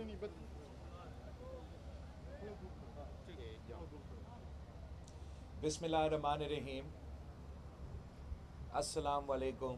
नहीं नहीं, बस। बिस्मिल्लाहिर्रहमानिर्रहीम। अस्सलाम वालेकुम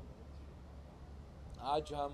आज हम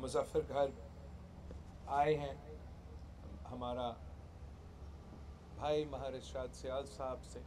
मुजफ़्फ़रगढ़ आए हैं। हमारा भाई महर इरशाद सियाल साहब से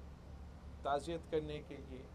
ताज़ियत करने के लिए,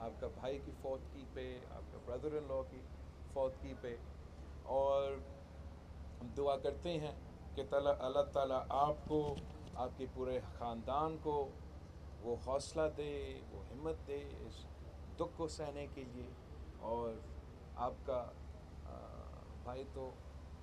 आपका भाई की फौतगी पे, आपका ब्रदर इन लॉ की फौतगी पे, और हम दुआ करते हैं कि तला, अल्लाह ताला आपको, आपके पूरे ख़ानदान को वो हौसला दे, वो हिम्मत दे इस दुख को सहने के लिए। और आपका भाई तो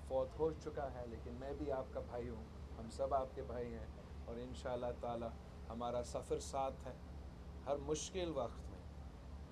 फौत हो चुका है, लेकिन मैं भी आपका भाई हूँ। हम सब आपके भाई हैं और इन ताला हमारा सफ़र साथ है, हर मुश्किल वक्त में,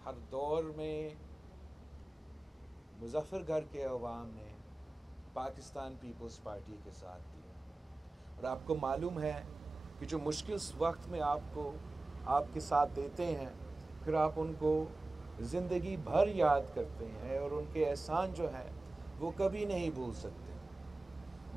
हर दौर में, मुजफ्फरगढ़ के अवाम ने पाकिस्तान पीपल्स पार्टी के साथ दिया और आपको मालूम है कि जो मुश्किल वक्त में आपको, आपके साथ देते हैं, फिर आप उनको ज़िंदगी भर याद करते हैं और उनके एहसान जो है, वो कभी नहीं भूल सकते।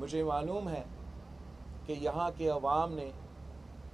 मुझे मालूम है कि यहाँ के अवाम ने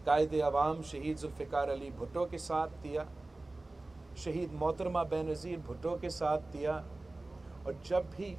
कायद अवाम शहीद जुल्फ़िकार अली भुट्टो के साथ दिया, शहीद मोहतरमा बेनज़ीर भुट्टो के साथ दिया, और जब भी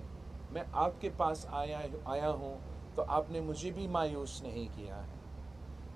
मैं आपके पास आया आया हूँ तो आपने मुझे भी मायूस नहीं किया है।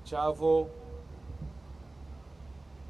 चाहे वो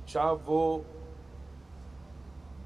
चाहे वो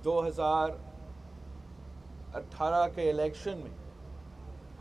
2018 के इलेक्शन में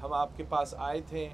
हम आपके पास आए थे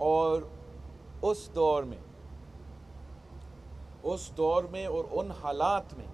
और उस दौर में, उस दौर में और उन हालात में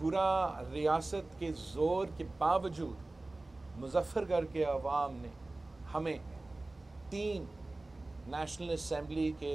पूरा रियासत के ज़ोर के बावजूद मुजफ्फरगढ़ के अवाम ने हमें तीन नेशनल असम्बली के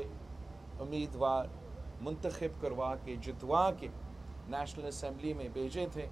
उम्मीदवार मुंतखब करवा के जितवा के नेशनल असम्बली में भेजे थे।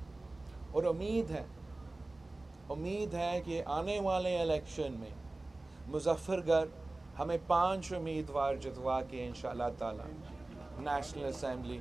और उम्मीद है उम्मीद है कि आने वाले इलेक्शन में मुजफ्फरगढ़ हमें पाँच उम्मीदवार जितवा के इन ताला नेशनल असम्बली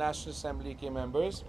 नेशनल असम्बली के मेंबर्स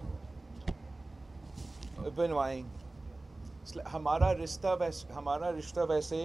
बनवाएँगे हमारा रिश्ता वैसे, हमारा रिश्ता वैसे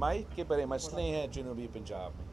माइक के बड़े मसले हैं जनूबी पंजाब में।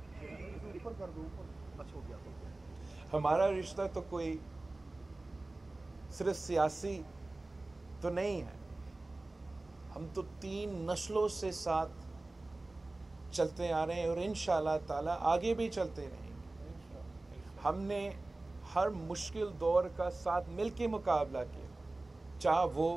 हमारा रिश्ता तो कोई सिर्फ़ सियासी तो नहीं है। हम तो तीन नस्लों से साथ चलते आ रहे हैं और इन ताला आगे भी चलते रहेंगे। हमने हर मुश्किल दौर का साथ मिल के मुकाबला किया। चाहे वो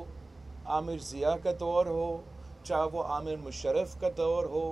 आमिर ज़िया का दौर हो चाहे वो आमिर मुशरफ का दौर हो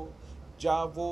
चाहे वो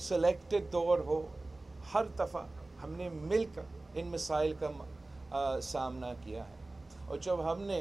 सेलेक्टेड दौर हो हर दफ़ा हमने मिलकर इन मसाइल का आ, सामना किया है। और जब हमने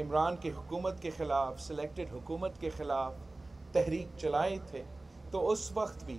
इमरान की हुकूमत के ख़िलाफ़ सेलेक्टेड हुकूमत के ख़िलाफ़ तहरीक चलाए थे तो उस वक्त भी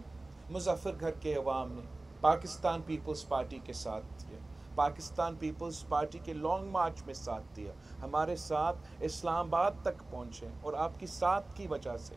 मुजफ्फरगढ़ के अवाम ने पाकिस्तान पीपल्स पार्टी के साथ दिया। पाकिस्तान पीपल्स पार्टी के लॉन्ग मार्च में साथ दिया। हमारे साथ इस्लामाबाद तक पहुँचे और आपकी साथ की वजह से,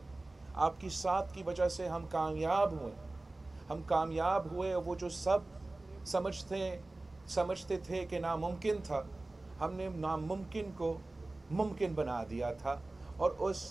आपकी साथ की वजह से हम कामयाब हुए। हम कामयाब हुए वो जो सब समझते समझते थे कि नामुमकिन था, हमने नामुमकिन को मुमकिन बना दिया था और उस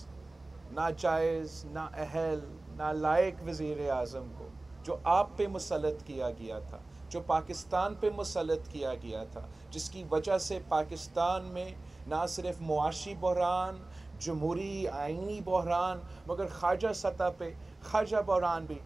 नाजायज़ ना अहल, ना लायक वज़ी अज़म को, जो आप पे मुसलत किया गया था, जो पाकिस्तान पे मुसलत किया गया था, जिसकी वजह से पाकिस्तान में ना सिर्फ़ मुआशी बहरान, जमहूरी आइनी बहरान, मगर ख्वाजा सतह पे, ख्वाजा बहरान भी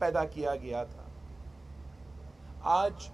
पैदा किया गया था। आज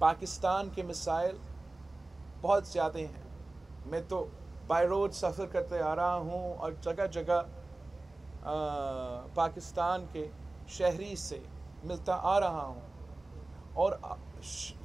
पाकिस्तान के मिसाइल बहुत ज़्यादा हैं। मैं तो बाई रोड सफ़र करते आ रहा हूँ और जगह जगह पाकिस्तान के शहरी से मिलता आ रहा हूँ। और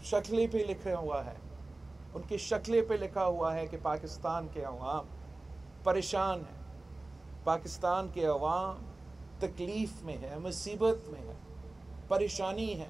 शक्लें पे लिखा हुआ है। उनकी शक्लें पे लिखा हुआ है कि पाकिस्तान के अवाम परेशान हैं। पाकिस्तान के अवाम तकलीफ़ में है, मुसीबत में है, परेशानी है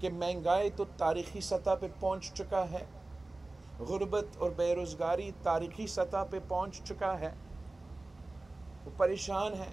कि महँगाई तो तारीख़ी सतह पे पहुँच चुका है। गुर्बत और बेरोज़गारी तारीख़ी सतह पे पहुँच चुका है। वो परेशान है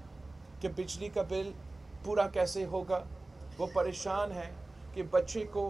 कि बिजली का बिल पूरा कैसे होगा। वो परेशान है कि बच्चे को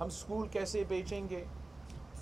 हम स्कूल कैसे भेजेंगे,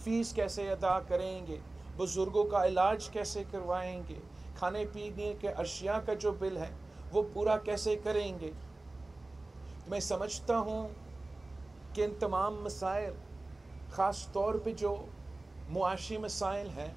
फ़ीस कैसे अदा करेंगे, बुज़ुर्गों का इलाज कैसे करवाएँगे, खाने पीने के अशिया का जो बिल है, वो पूरा कैसे करेंगे। मैं समझता हूँ कि इन तमाम मसाइल, ख़ास तौर पे जो मुआशी मसाइल हैं,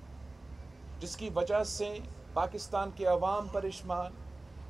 जिसकी वजह से पाकिस्तान के अवाम परेशान,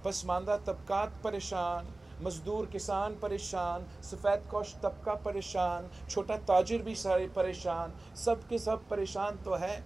पसमानदा तबकात परेशान, मज़दूर किसान परेशान, सफ़ेद कोश तबका परेशान, छोटा ताजिर भी सारे परेशान, सब के सब परेशान तो है,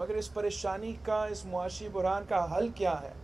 मगर इस परेशानी का, इस मुआशी बुरहान का हल क्या है?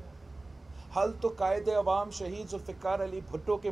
हल तो कायद अवाम शहीद जुल्फ़िकार अली भुट्टो के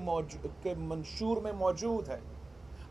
के मंशूर में मौजूद है।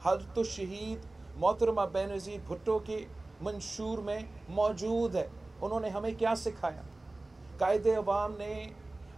हल तो शहीद मोहतरमा बेनज़ीर भुट्टो के मंशूर में मौजूद है। उन्होंने हमें क्या सिखाया? कायद अवाम ने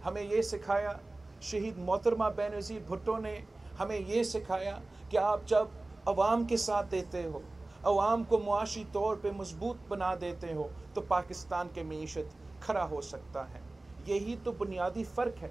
हमें ये सिखाया, शहीद मोहतरमा बेनज़ीर भुट्टो ने हमें ये सिखाया कि आप जब अवाम के साथ देते हो, अवाम को मुआशी तौर पे मज़बूत बना देते हो तो पाकिस्तान के मीशत खड़ा हो सकता है। यही तो बुनियादी फ़र्क है।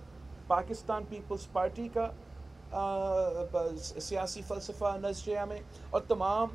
पाकिस्तान पीपल्स पार्टी का सियासी फ़लसफ़ा नज़रिया में और तमाम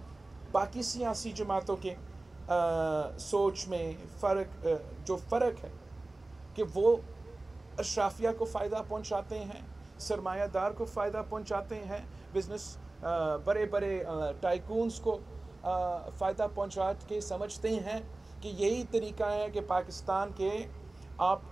बाकी सियासी जमातों के आ, सोच में फ़र्क जो फ़र्क है कि वो अशराफिया को फ़ायदा पहुँचाते हैं सरमायादार को फ़ायदा पहुँचाते हैं बिज़नेस बड़े बड़े टाइकून्स को फ़ायदा पहुँचा के समझते हैं कि यही तरीका है कि पाकिस्तान के आप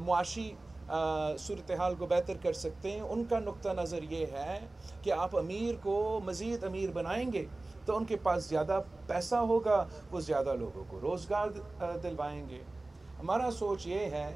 मुआशी सूरत हाल को बेहतर कर सकते हैं। उनका नुक़ नज़र ये है कि आप अमीर को मज़ीद अमीर बनाएँगे तो उनके पास ज़्यादा पैसा होगा, वो ज़्यादा लोगों को रोज़गार दिलवाएँगे। हमारा सोच ये है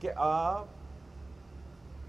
कि आप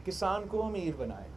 किसान को अमीर बनाएँ।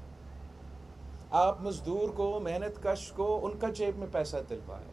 आप मज़दूर को, मेहनत कश को, उनका जेब में पैसा दिलवाएँ।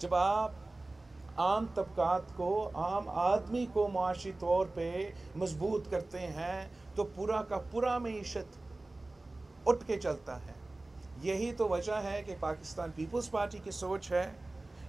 जब आप आम तबकात को, आम आदमी को माशी तौर पे मज़बूत करते हैं तो पूरा का पूरा मीशत उठ के चलता है। यही तो वजह है कि पाकिस्तान पीपल्स पार्टी की सोच है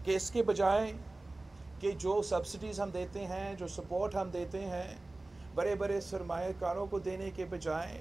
कि इसके बजाय कि जो सब्सिडीज़ हम देते हैं, जो सपोर्ट हम देते हैं बड़े बड़े सरमाकारों को देने के बजाय,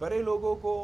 बड़े लोगों को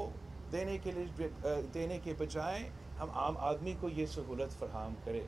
देने के लिए देने के बजाय हम आम आदमी को ये सहूलत फराहम करें।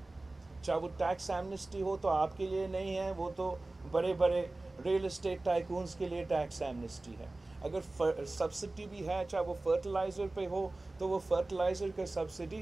चाहे वो टैक्स एमनेस्टी हो तो आपके लिए नहीं है, वो तो बड़े बड़े रियल इस्टेट टाइकून्स के लिए टैक्स एमनेस्टी है। अगर सब्सिडी भी है, चाहे वो फर्टिलाइज़र पे हो तो वो फर्टिलाइज़र का सब्सिडी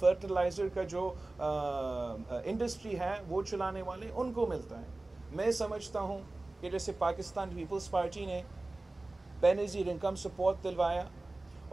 फर्टिलाइज़र का जो इंडस्ट्री है, वो चलाने वाले, उनको मिलता है। मैं समझता हूँ कि जैसे पाकिस्तान पीपल्स पार्टी ने बेनज़ीर इनकम सपोर्ट दिलवाया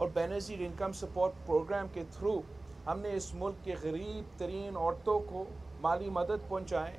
और बेनज़ीर इनकम सपोर्ट प्रोग्राम के थ्रू हमने इस मुल्क के गरीब तरीन औरतों को माली मदद पहुँचाएँ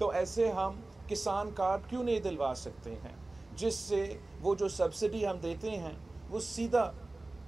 तो ऐसे हम किसान कार्ड क्यों नहीं दिलवा सकते हैं? जिससे वो जो सब्सिडी हम देते हैं, वो सीधा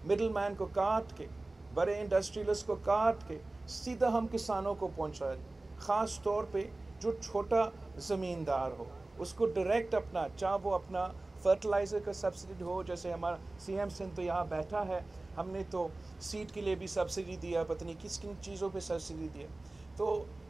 मिडल मैन को काट के, बड़े इंडस्ट्रियलिस्ट को काट के, सीधा हम किसानों को पहुँचाए ख़ास तौर पे जो छोटा ज़मींदार हो, उसको डायरेक्ट अपना, चाहे वो अपना फर्टिलाइज़र का सब्सिडी हो, जैसे हमारा सी एम सिंह तो यहाँ बैठा है, हमने तो सीट के लिए भी सब्सिडी दिया, पता नहीं किस किन चीज़ों पे सब्सिडी दिया। तो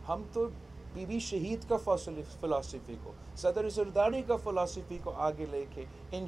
हम तो बीबी शहीद का फ़िलासफ़ी को सदर सरदारी का फ़िलासफ़ी को आगे लेके इन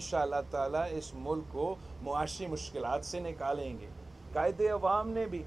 ताला इस मुल्क को मुआशी मुश्किल से निकालेंगे। कायदे अवाम ने भी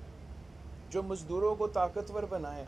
जो मज़दूरों को ताकतवर बनाया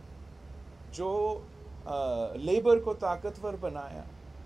जो आ, लेबर को ताकतवर बनाया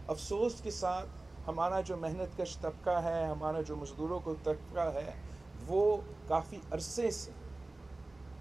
अफसोस के साथ हमारा जो मेहनत कश तबका है हमारा जो मज़दूरों को तबका है वो काफ़ी अरसे से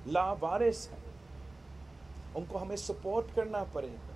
लावारिस है। उनको हमें सपोर्ट करना पड़ेगा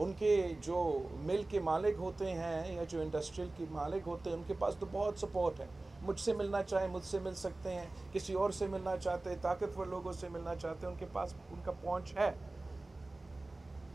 उनके जो मिल के मालिक होते हैं या जो इंडस्ट्रियल के मालिक होते हैं, उनके पास तो बहुत सपोर्ट है। मुझसे मिलना चाहे, मुझसे मिल सकते हैं। किसी और से मिलना चाहते हैं ताकतवर लोगों से मिलना चाहते हैं, उनके पास उनका पहुँच है।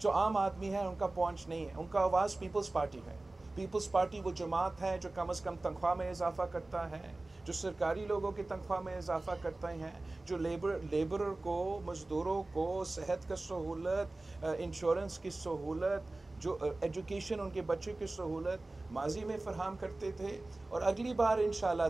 जो आम आदमी है, उनका पहुँच नहीं है। उनका आवाज़ पीपल्स पार्टी है। पीपल्स पार्टी वो जमात है जो कम अज़ कम तनख्वाह में इजाफा करता है। जो सरकारी लोगों की तनख्वाह में इजाफा करते हैं, जो लेबर लेबर को, मज़दूरों को, सेहत का सहूलत इंश्योरेंस की सहूलत, जो एजुकेशन उनके बच्चों की सहूलत, माजी में फ़रहम करते थे। और अगली बार इन ताला,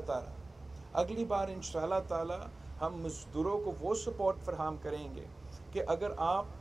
अगली बार इन ताला हम मज़दूरों को वो सपोर्ट फराहम करेंगे कि अगर आप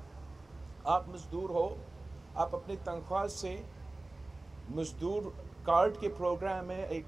आप मज़दूर हो, आप अपनी तनख्वाह से मज़दूर कार्ड के प्रोग्राम में एक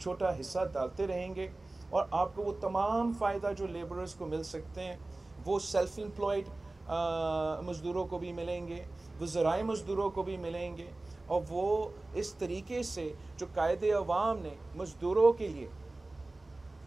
छोटा हिस्सा डालते रहेंगे और आपको वो तमाम फ़ायदा जो लेबरर्स को मिल सकते हैं, वो सेल्फ एम्प्लॉयड मज़दूरों को भी मिलेंगे, वो ज़राए मज़दूरों को भी मिलेंगे और वो इस तरीके से जो कायद अवाम ने मज़दूरों के लिए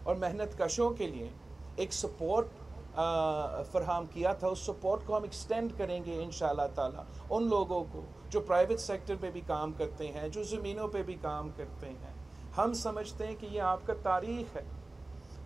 और मेहनत कशों के लिए एक सपोर्ट फरहम किया था, उस सपोर्ट को हम एक्सटेंड करेंगे इन ताला। उन लोगों को जो प्राइवेट सेक्टर पे भी काम करते हैं, जो ज़मीनों पे भी काम करते हैं हम समझते हैं कि ये आपका तारीख़ है।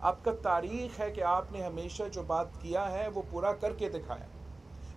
आपका तारीख़ है कि आपने हमेशा जो बात किया है, वो पूरा करके दिखाया।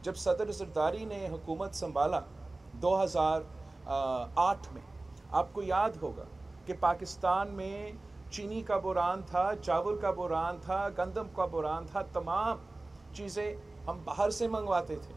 जब सदर जरदारी ने हुकूमत संभाला 2008 में, आपको याद होगा कि पाकिस्तान में चीनी का बुरान था, चावल का बुरान था, गंदम का बुरान था, तमाम चीज़ें हम बाहर से मंगवाते थे।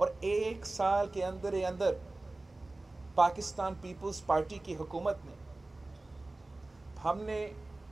और एक साल के अंदर अंदर पाकिस्तान पीपल्स पार्टी की हुकूमत ने हमने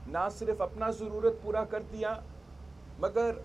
ना सिर्फ़ अपना ज़रूरत पूरा कर दिया, मगर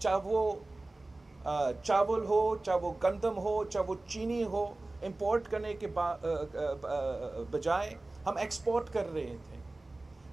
चाहे वो चावल हो, चाहे वो गंदम हो, चाहे वो चीनी हो इंपोर्ट करने के बजाय हम एक्सपोर्ट कर रहे थे।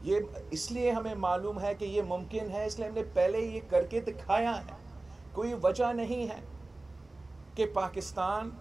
ये इसलिए हमें मालूम है कि ये मुमकिन है, इसलिए हमने पहले ये करके दिखाया है। कोई वजह नहीं है कि पाकिस्तान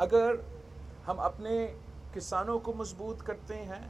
अगर हम अपने किसानों को मज़बूत करते हैं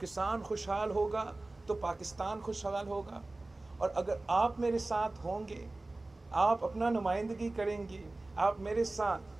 किसान खुशहाल होगा तो पाकिस्तान खुशहाल होगा। और अगर आप मेरे साथ होंगे आप अपना नुमाइंदगी करेंगे आप मेरे साथ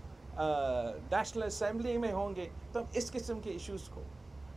नेशनल असम्बली में होंगे तो हम इस किस्म के इश्यूज़ को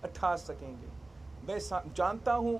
उठा सकेंगे। मैं जानता हूँ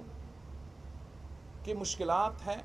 कि मुश्किलात हैं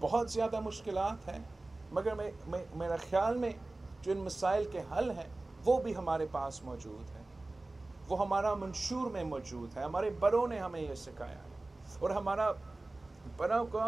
बहुत ज़्यादा मुश्किलात हैं मगर मैं, मैं मेरा ख्याल में जो इन मसाइल के हल हैं वो भी हमारे पास मौजूद है। वो हमारा मंशूर में मौजूद है, हमारे बड़ों ने हमें ये सिखाया है। और हमारा बड़ों का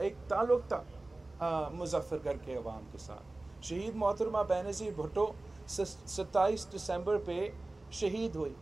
एक ताल्लुक था मुजफ्फरगढ़ के अवाम के साथ। शहीद मोहतरमा बेनज़ीर भुट्टो सत्ताईस दिसंबर पे शहीद हुई।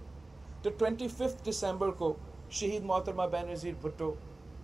तो ट्वेंटी फिफ्थ दिसंबर को शहीद मोहतरमा बेनज़ीर भुट्टो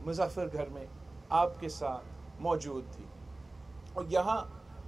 मुजफ्फरगढ़ में आपके साथ मौजूद थी। और यहाँ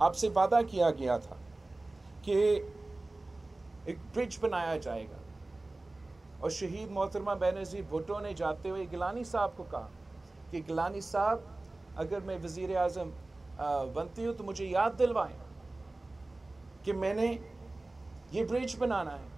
आपसे वादा किया गया था कि एक ब्रिज बनाया जाएगा। और शहीद मोहतरमा बेनज़ीर भुट्टो ने जाते हुए गिलानी साहब को कहा कि गिलानी साहब, अगर मैं वज़ी अजम बनती हूँ तो मुझे याद दिलवाएँ कि मैंने ये ब्रिज बनाना है।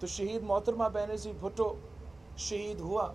तो शहीद मोहतरमा बेनज़ी भुट्टो शहीद हुआ,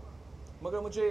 मगर मुझे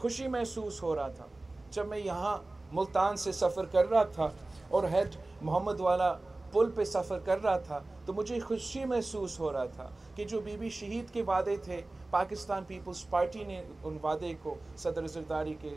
खुशी महसूस हो रहा था जब मैं यहाँ मुल्तान से सफ़र कर रहा था और हेड मोहम्मद वाला पुल पे सफ़र कर रहा था तो मुझे खुशी महसूस हो रहा था कि जो बीबी शहीद के वादे थे पाकिस्तान पीपल्स पार्टी ने उन वादे को सदर जरदारी के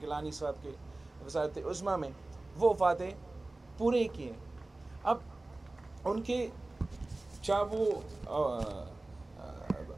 गिलानी साहब के वजारत उज़मा में वो वादे पूरे किए। अब उनके चाहे वो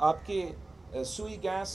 आपके सुई गैस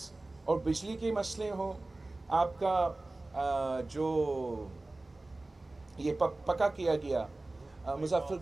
और बिजली के मसले हों आपका आ, जो ये पक्का किया गया मुजफ्फर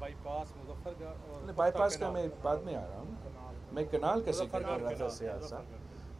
बाईपास मुजफ्फर बाईपास का मैं बाद में आ रहा हूँ। मैं कनाल का ज़िक्र कर रहा था सियासा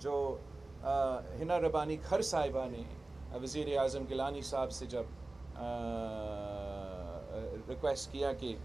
जो हिना रबानी खर साहिबा ने वज़ी अजम गिलानी साहब से जब रिक्वेस्ट किया कि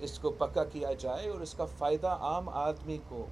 इसको पक्का किया जाए और इसका फ़ायदा आम आदमी को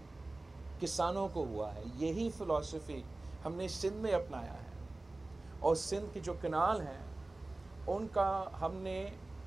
किसानों को हुआ है यही फ़िलासफ़ी हमने सिंध में अपनाया है। और सिंध की जो कनाल हैं उनका हमने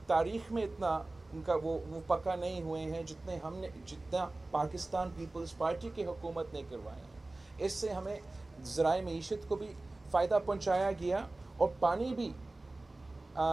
तारीख़ में इतना उनका वो वो पक्का नहीं हुए हैं जितने हमने जितना पाकिस्तान पीपल्स पार्टी की हुकूमत ने करवाए हैं। इससे हमें ज़राए मीशत को भी फ़ायदा पहुँचाया गया और पानी भी आ,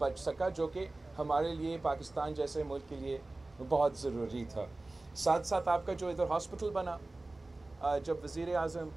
बच सका जो कि हमारे लिए पाकिस्तान जैसे मुल्क के लिए बहुत ज़रूरी था। साथ साथ आपका जो इधर हॉस्पिटल बना जब वज़ी अजम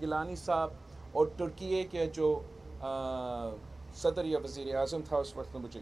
गिलानी साहब और तुर्की के जो आ, सदर या वज़ी अजम था उस वक्त मुझे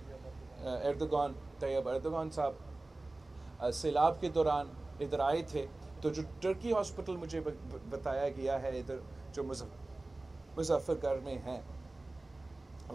एर्दगान तैयब एर्दगान साहब सैलाब के दौरान इधर आए थे तो जो टर्की हॉस्पिटल मुझे बताया गया है इधर जो मुजफ्फरगढ़ में है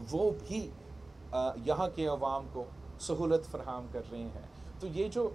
वो भी यहाँ के अवाम को सहूलत फराहम कर रहे हैं तो ये जो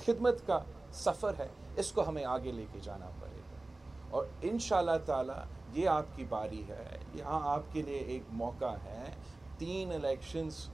खिदमत का सफ़र है इसको हमें आगे लेके जाना पड़ेगा और इन ताला ये आपकी बारी है। यहाँ आपके लिए एक मौका है। तीन इलेक्शंस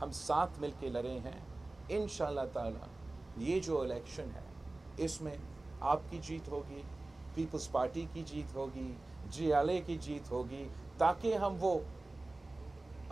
हम साथ मिल के लड़े हैं। इन ताला, ये जो इलेक्शन है, इसमें आपकी जीत होगी पीपल्स पार्टी की जीत होगी जी की जीत होगी, ताकि हम वो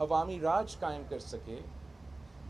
अवामी राज कायम कर सके,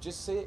जिससे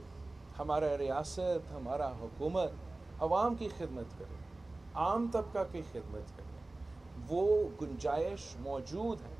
हमारा रियासत, हमारा हुकूमत आवाम की खिदमत करे, आम तबका की खिदमत करे। वो गुंजाइश मौजूद है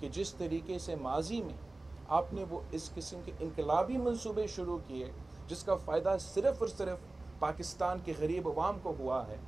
कि जिस तरीके से माजी में आपने वो इस किस्म के इनकलाबी मनसूबे शुरू किए, जिसका फ़ायदा सिर्फ़ और सिर्फ़ पाकिस्तान के गरीब अवाम को हुआ है,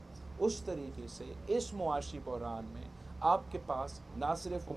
उस तरीके से इस मुआशी बहरान में आपके पास ना सिर्फ़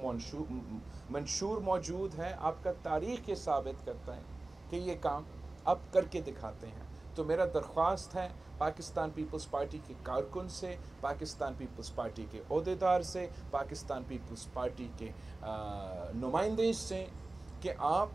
मंशूर मौजूद है, आपका तारीख ये साबित करता है कि ये काम आप करके दिखाते हैं। तो मेरा दरख्वास्त है पाकिस्तान पीपल्स पार्टी के कारकुन से, पाकिस्तान पीपल्स पार्टी के अहदेदार से, पाकिस्तान पीपल्स पार्टी के नुमाइंदे से कि आप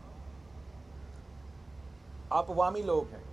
आप अवामी लोग हैं।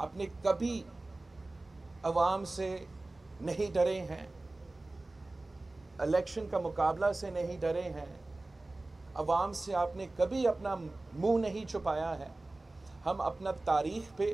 आपने कभी अवाम से नहीं डरे हैं, इलेक्शन का मुकाबला से नहीं डरे हैं, अवाम से आपने कभी अपना मुँह नहीं छुपाया है। हम अपना तारीख पे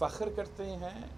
फ़ख्र करते हैं,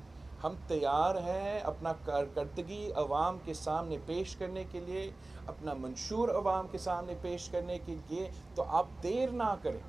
हम तैयार हैं अपना कारकर्दगी अवाम के सामने पेश करने के लिए, अपना मंशूर अवाम के सामने पेश करने के लिए तो आप देर ना करें।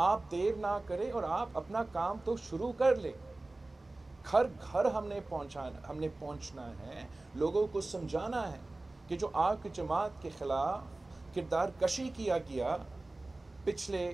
आप देर ना करें और आप अपना काम तो शुरू कर लें। घर घर हमने पहुंचाना, हमने पहुँचना है, लोगों को समझाना है कि जो आग जमात के ख़िलाफ़ किरदार कशी किया गया पिछले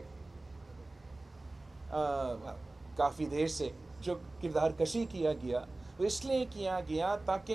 काफ़ी देर से जो किरदार कशी किया गया, वो इसलिए किया गया ताकि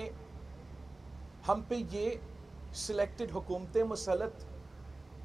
हम पे ये सिलेक्टेड हुकूमतें मुसलत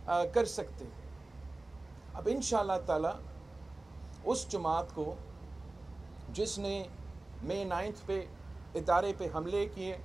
कर सकते अब इन ताला उस जमात को जिसने मे नाइन्थ पे इदारे पे हमले किए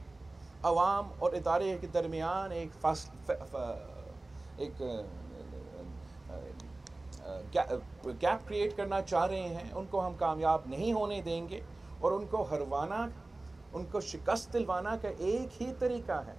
आवाम और इदारे के दरमियान एक फास एक गैप क्रिएट करना चाह रहे हैं, उनको हम कामयाब नहीं होने देंगे और उनको हरवाना, उनको शिकस्त दिलवाना का एक ही तरीका है।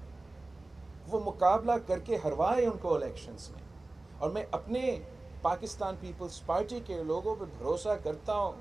वो मुकाबला करके हरवाए उनको इलेक्शंस में। और मैं अपने पाकिस्तान पीपल्स पार्टी के लोगों पर भरोसा करता हूँ।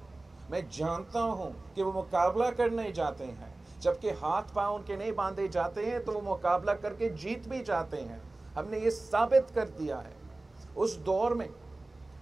मैं जानता हूँ कि वो मुकाबला करने जाते हैं। जबकि हाथ पाँव उनके नहीं बांधे जाते हैं तो वो मुकाबला करके जीत भी जाते हैं। हमने ये साबित कर दिया है। उस दौर में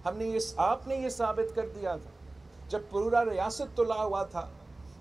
हमने ये आपने ये साबित कर दिया था। जब पूरा रियासत तुला हुआ था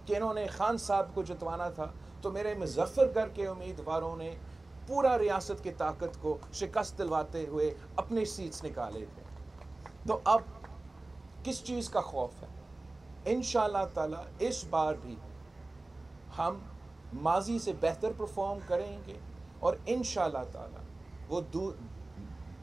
कि इन्होंने खान साहब को जितवाना था तो मेरे मुजफ्फरगढ़ के उम्मीदवारों ने पूरा रियासत की ताकत को शिकस्त दिलवाते हुए अपने सीट्स निकाले थे। तो अब किस चीज़ का खौफ है? इन ताला इस बार भी हम माजी से बेहतर परफॉर्म करेंगे और इन ताला वो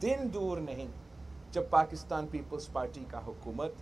दिन दूर नहीं जब पाकिस्तान पीपल्स पार्टी का हुकूमत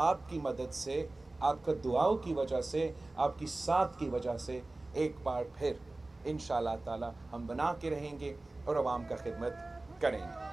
आपकी मदद से आपका दुआओं की वजह से आपकी साथ की वजह से एक बार फिर इन ताला हम बना के रहेंगे और आवाम का खिदमत करेंगे।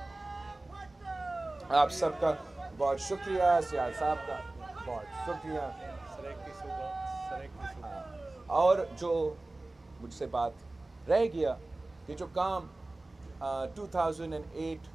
आप सबका बहुत शुक्रिया सियाल साहब का बहुत शुक्रिया। हाँ, और जो मुझसे बात रह गया कि जो काम आ, 2008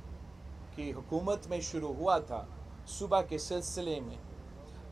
की हुकूमत में शुरू हुआ था, सुबह के सिलसिले में।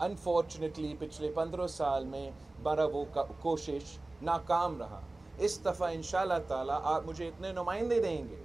अनफॉर्चुनेटली पिछले पंद्रह साल में बारह वो कोशिश नाकाम रहा। इस दफ़ा इन ताला आप मुझे इतने नुमाइंदे देंगे,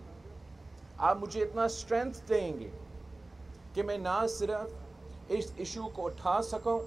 आप मुझे इतना स्ट्रेंथ देंगे कि मैं ना सिर्फ़ इस इशू को उठा सकूँ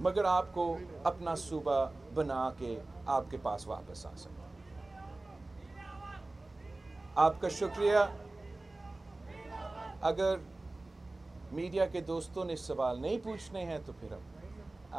मगर आपको अपना सूबा बना के आपके पास वापस आ सकूँ। आपका शुक्रिया। अगर मीडिया के दोस्तों ने सवाल नहीं पूछने हैं तो फिर हम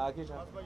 आगे जाते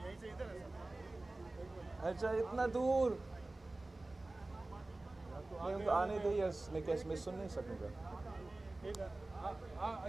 अच्छा इतना दूर। तो आने दो मैं कैसे मैं सुन नहीं सकूँगा?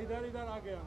इधर इधर आ गया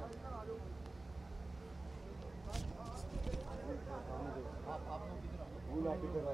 आप इधर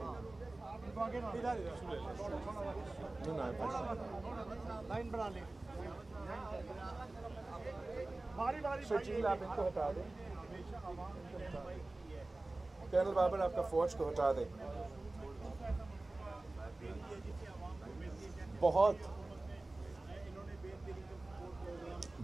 लाइन बना बारी सुशील आप इनको हटा दें बाबर आपका फौज को हटा दें बहुत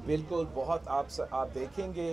बिल्कुल बहुत आप आप देखेंगे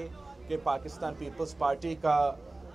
कि पाकिस्तान पीपल्स पार्टी का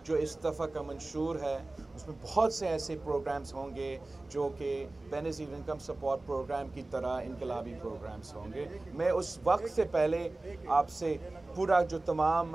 जो इस दफ़ा का मंशूर है, उसमें बहुत से ऐसे प्रोग्राम्स होंगे जो कि बेनज़ीर इनकम सपोर्ट प्रोग्राम की तरह इनकलाबी प्रोग्राम्स होंगे। मैं उस वक्त से पहले आपसे पूरा जो तमाम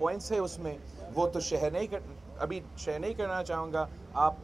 पॉइंट्स है उसमें, वो तो शेयर नहीं कर, अभी शेयर नहीं करना चाहूँगा। आप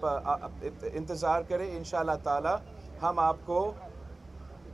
इंतज़ार करें इन ताला, हम आपको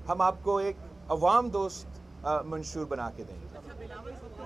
हम आपको एक अवाम दोस्त मंशूर बना के देंगे अच्छा बिलावल भुट्टो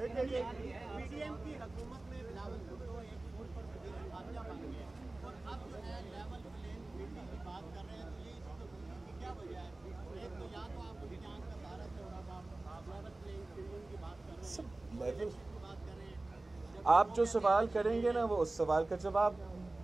पीडीएम की हुकूमत में बिलावल भुट्टो एक फूट पर वज़ीर खारजा बन गए और अब जो है लेवल प्लेइंग फ़ील्ड की बात कर रहे हैं तो ये इसको बोलने की क्या वजह है एक तो या तो आप विज्ञान का तारक है और अब आप लेवल प्लेइंग फ़ील्ड की बात कर रहे हैं लेवल इलेक्शन की बात कर रहे हैं आप जो सवाल करेंगे ना, वो उस सवाल का जवाब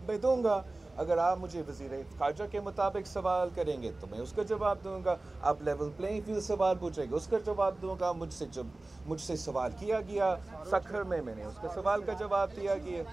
मैं दूँगा। अगर आप मुझे वज़ीर खारजा के मुताबिक सवाल करेंगे तो मैं उसका जवाब दूँगा। आप लेवल प्लेइंग फ़ील्ड सवाल पूछेंगे, उसका जवाब दूँगा। मुझसे जब, मुझसे सवाल किया गया, सखर में मैंने उसका सवाल का जवाब दिया गया।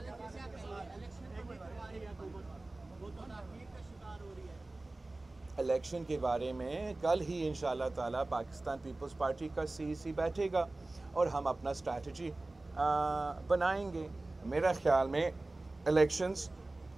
इलेक्शन को बारे में कल ही इन ताला पाकिस्तान पीपल्स पार्टी का सी बैठेगा और हम अपना स्ट्रैटेजी बनाएँगे। मेरा ख्याल में इलेक्शंस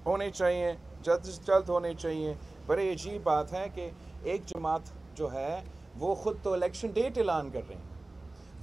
होने चाहिए, जल्द से जल्द होने चाहिए। बड़े अजीब बात है कि एक जमात जो है, वो ख़ुद तो इलेक्शन डेट ऐलान कर रहे हैं।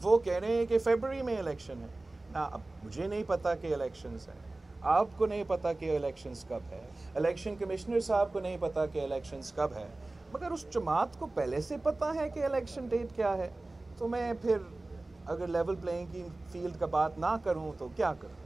वो कह रहे हैं कि फरवरी में इलेक्शन है। ना, अब मुझे नहीं पता कि इलेक्शंस हैं। आपको नहीं पता कि इलेक्शंस कब है। इलेक्शन कमिश्नर साहब को नहीं पता कि इलेक्शंस कब है। मगर उस जमात को पहले से पता है कि इलेक्शन डेट क्या है। तो मैं फिर अगर लेवल प्लेइंग की फ़ील्ड का बात ना करूँ तो क्या करूँ?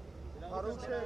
फारूक से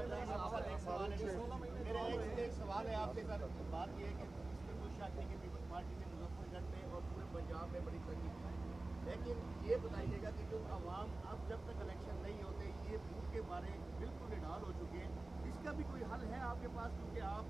मेरा एक एक सवाल है आपसे सर बात ये है कि इसमें कोई शक पीपल्स पार्टी ने मुजफ्फरगढ़ में और पूरे पंजाब में बड़ी तरक्की की लेकिन ये बताइएगा कि जो आवाम अब जब तक इलेक्शन नहीं होते ये वोट के बारे बिल्कुल निडाल हो चुके हैं। इसका भी कोई हल है आपके पास? क्योंकि आप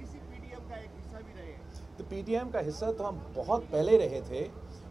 इसी पीडीएम का एक हिस्सा भी रहे हैं। तो पीटीएम का हिस्सा तो हम बहुत पहले रहे थे।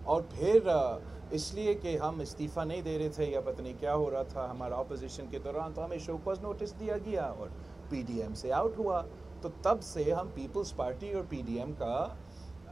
और फिर इसलिए कि हम इस्तीफ़ा नहीं दे रहे थे, या पता नहीं क्या हो रहा था हमारा अपोजिशन के दौरान तो हमें शोकॉज नोटिस दिया गया और पीडीएम से आउट हुआ। तो तब से हम पीपल्स पार्टी और पीडीएम का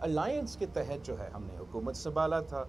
अलायंस के तहत जो है, हमने हुकूमत संभाला था।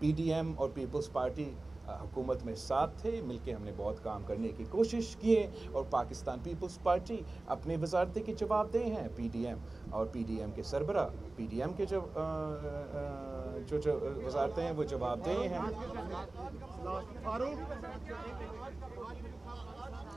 पीडीएम और पीपल्स पार्टी हुकूमत में साथ थे मिलके हमने बहुत काम करने की कोशिश किए और पाकिस्तान पीपल्स पार्टी अपने वजारते के जवाब दे हैं पीडीएम और पीडीएम के सरबरा पीडीएम के जो अ, अ, जो जो वजारते हैं वो जवाबदेह हैं।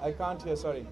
आई कांट हियर सॉरी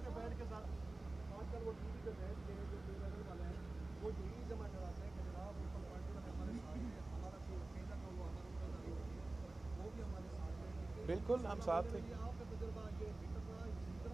बिल्कुल, हम साथ थे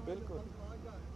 बिल्कुल।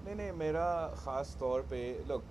नहीं नहीं, मेरा ख़ास तौर पे लोग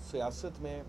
सियासत में,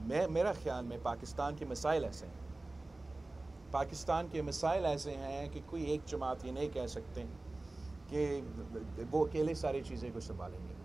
मैं, मेरा ख्याल में पाकिस्तान के मिसाइल ऐसे हैं। पाकिस्तान के मिसाइल ऐसे हैं कि कोई एक जमात ये नहीं कह सकते कि वो अकेले सारी चीज़ें को संभालेंगे।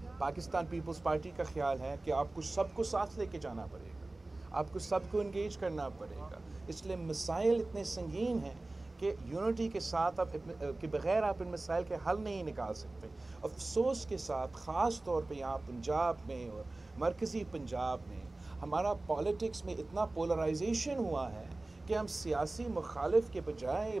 पाकिस्तान पीपल्स पार्टी का ख्याल है कि आपको सबको साथ लेके जाना पड़ेगा। आपको सबको इंगेज करना पड़ेगा। इसलिए मिसाइल इतने संगीन हैं कि यूनिटी के साथ आप के बगैर आप इन मसाइल के हल नहीं निकाल सकते। अफसोस के साथ, ख़ास तौर पे यहाँ पंजाब में और मरकज़ी पंजाब में, हमारा पॉलिटिक्स में इतना पोलराइजेशन हुआ है कि हम सियासी मुखालिफ के बजाय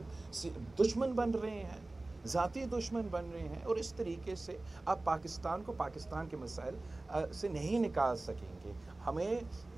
दुश्मन बन रहे हैं, ज़ाती दुश्मन बन रहे हैं और इस तरीके से आप पाकिस्तान को पाकिस्तान के मसाइल से नहीं निकाल सकेंगे। हमें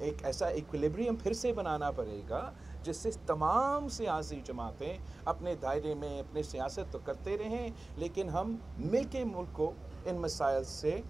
एक ऐसा इक्विलिब्रियम फिर से बनाना पड़ेगा जिससे तमाम सियासी जमातें अपने दायरे में, अपने सियासत तो करते रहें, लेकिन हम मिल के मुल्क को इन मसाइल से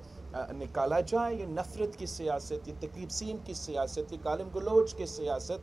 निकाला जाए। ये नफ़रत की सियासत, ये तकसीम की सियासत, ये गालिम गलोच की सियासत,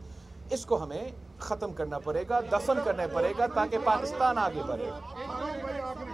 इसको हमें ख़त्म करना पड़ेगा, दफन करना पड़ेगा, ताकि पाकिस्तान आगे बढ़े फारूक भाई आखिरी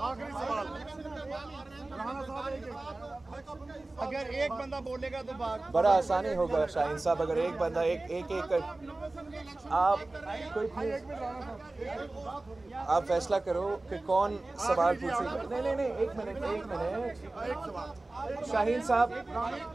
आखिरी सवाल राणा साहब एक एक। अगर एक बंदा बोलेगा तो बात बड़ा आसानी होगा, शाहीन साहब, अगर एक बंदा, एक एक एक कर आप कोई आप फैसला करो कि कौन सवाल पूछेगा। नहीं नहीं नहीं, एक मिनट एक मिनट। शाहीन साहब,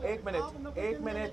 एक मिनट एक मिनट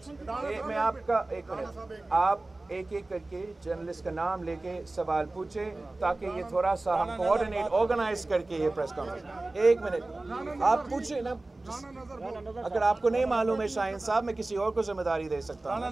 मैं आपका एक मिनट। आप एक एक करके जर्नलिस्ट का नाम लेके सवाल पूछे, ताकि ये थोड़ा सा हम कोऑर्डिनेट ऑर्गेनाइज करके ये प्रेस कॉन्फ्रेंस एक मिनट। आप पूछे ना अगर आपको नहीं मालूम है शाहीन साहब मैं किसी और को ज़िम्मेदारी दे सकता हूँ।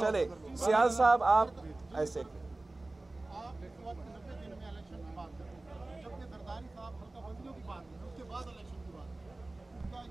चले सियाल साहब आप ऐसे। हैं। हैं हैं।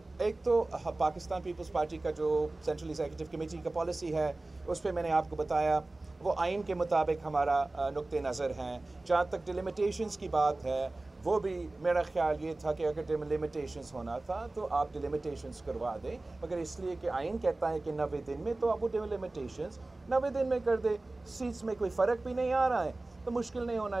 है। एक तो पाकिस्तान पीपल्स पार्टी का जो सेंट्रल एग्जीक्यूटिव कमेटी का पॉलिसी है उस पर मैंने आपको बताया। वो आइन के मुताबिक हमारा नुक़ नज़र हैं। जहाँ तक डिलिमिटेशंस की बात है वो भी मेरा ख्याल ये था कि अगर डिलिमिटेशंस होना था तो आप डिलिमिटेशंस करवा दें। मगर इसलिए कि आइन कहता है कि नबे दिन में तो आप वो डिलिमिटेशंस नबे दिन में कर दे। सीट्स में कोई फ़र्क भी नहीं आ रहा है तो मुश्किल नहीं होना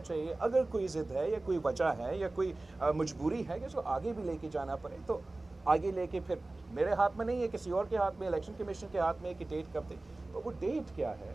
चाहिए। अगर कोई ज़िद है या कोई वजह है या कोई मजबूरी है कि उसको आगे भी लेके जाना पड़े तो आगे लेके फिर मेरे हाथ में नहीं है, किसी और के हाथ में इलेक्शन कमीशन के हाथ में कि डेट कब दे। तो वो डेट क्या है?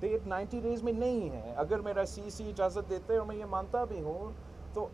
डेट 90 डेज़ में नहीं है। अगर मेरा सी सी इजाज़त देते हैं और मैं ये मानता भी हूँ तो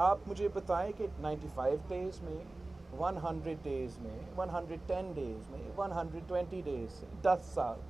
आप मुझे बताएँ कि 95 डेज़ में 100 डेज़ में 110 डेज़ में 120 डेज़ से 10 साल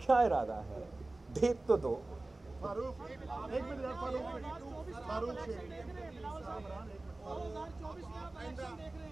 क्या इरादा है? डेट तो दो। फारूक एक मिनट यार फारूक। फारूक शेख।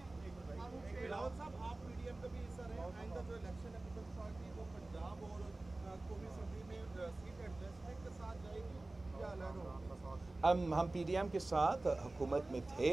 रावत साहब आप पीडीएम का भी हिस्सा रहे आइंदा जो इलेक्शन है पीपल्स पार्टी वो पंजाब और अ, कौमी असम्बली में अ, सीट एडजस्टमेंट के साथ जाएगी या अलग होगा हम हम पीडीएम के साथ हुकूमत में थे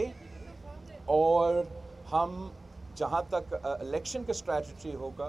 और हम जहाँ तक इलेक्शन का स्ट्रेटजी होगा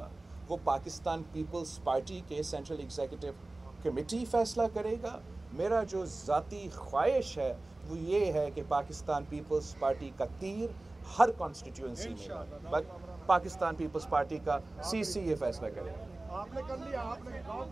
वो पाकिस्तान पीपल्स पार्टी के सेंट्रल एग्जीक्यूटिव कमेटी फैसला करेगा। मेरा जो ज़ाती ख्वाहिश है वो ये है कि पाकिस्तान पीपल्स पार्टी का तीर हर कॉन्स्टिट्यूंसी में बट पाकिस्तान पीपल्स पार्टी का सी सी ये फैसला करेगा। आपने कर लिया आपने गाँव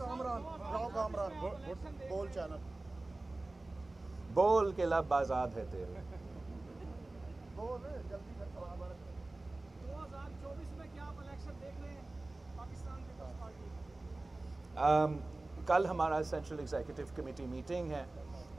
गाँव बोल चैनल। बोल के लब आज़ाद है तेरे बोल जल्दी कर। सवाल 2024 में क्या आप इलेक्शन देख रहे पाकिस्तान पीपल्स पार्टी। Um, कल हमारा सेंट्रल एग्जीक्यूटिव कमेटी मीटिंग है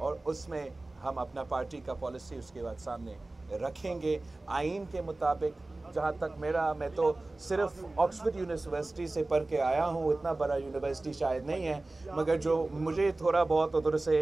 और उसमें हम अपना पार्टी का पॉलिसी उसके बाद सामने रखेंगे। आइन के मुताबिक जहाँ तक मेरा मैं तो सिर्फ़ ऑक्सफोर्ड यूनिवर्सिटी से पढ़ के आया हूँ इतना बड़ा यूनिवर्सिटी शायद नहीं है मगर जो मुझे थोड़ा बहुत उधर से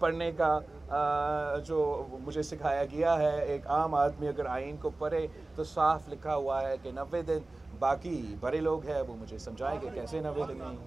पढ़ने का आ, जो मुझे सिखाया गया है एक आम आदमी अगर आइन को पढ़े तो साफ़ लिखा हुआ है कि नब्बे दिन बाकी बड़े लोग हैं वो मुझे समझाएँगे कैसे नब्बे दिन नहीं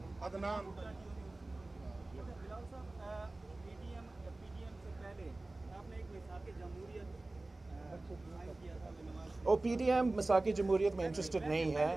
ओ पी डी एम मसाकी जमहूरियत में इंटरेस्टेड नहीं है।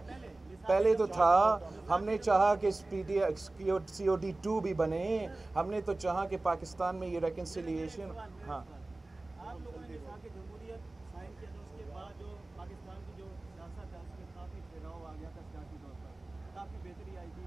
पहले तो था, हमने चाहा कि सी ओ डी टू भी बने। हमने तो चाहा कि पाकिस्तान में ये रेकन्सिलिएशन हाँ।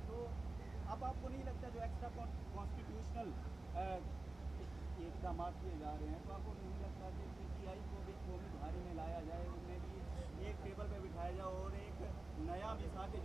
तो आपको नहीं लगता जो एक्स्ट्रा कॉन्स्टिट्यूशनल इकदाम किए जा रहे हैं तो आपको नहीं लगता कि पी टी आई को भी कौमी धारी में लाया जाए उन्हें भी एक टेबल पर बिठाया जाए और एक नया मिसाल के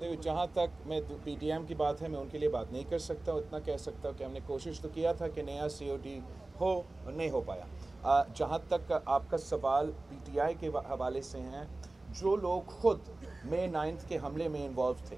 देखो जहाँ तक मैं पी टी एम की बात है, मैं उनके लिए बात नहीं कर सकता, उतना कह सकता हूँ कि हमने कोशिश तो किया था कि नया सी ओ डी हो नहीं हो पाया। जहाँ तक आपका सवाल पी टी आई के हवाले से हैं, जो लोग खुद मई नाइन्थ के हमले में इन्वॉल्व थे,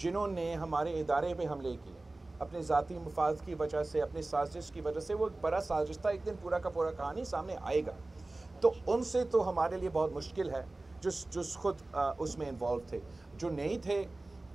जिन्होंने हमारे इदारे पे हमले किए, अपने ज़ाती मफाद की वजह से, अपने साजिश की वजह से, वो एक बड़ा साजिश था, एक दिन पूरा का पूरा कहानी सामने आएगा। तो उनसे तो हमारे लिए बहुत मुश्किल है, जिस जिस खुद उसमें इन्वॉल्व थे। जो नहीं थे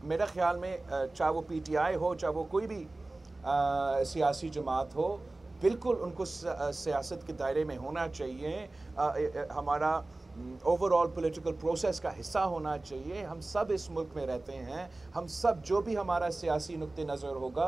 मेरे ख्याल में चाहे वो पी टी आई हो चाहे वो कोई भी आ, सियासी जमात हो बिल्कुल उनको सियासत के दायरे में होना चाहिए। आ, हमारा ओवरऑल पॉलिटिकल प्रोसेस का हिस्सा होना चाहिए। हम सब इस मुल्क में रहते हैं। हम सब जो भी हमारा सियासी नुक्ते नज़र होगा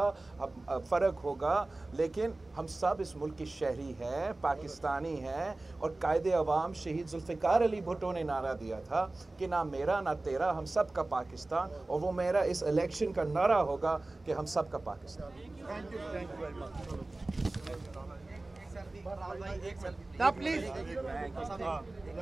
फ़र्क होगा लेकिन हम सब इस मुल्क की शहरी हैं पाकिस्तानी हैं और कायद अवाम शहीद जुल्फ़िकार अली भुटो ने नारा दिया था कि ना मेरा ना तेरा हम सब का पाकिस्तान और वो मेरा इस इलेक्शन का नारा होगा कि हम सब का पाकिस्तान।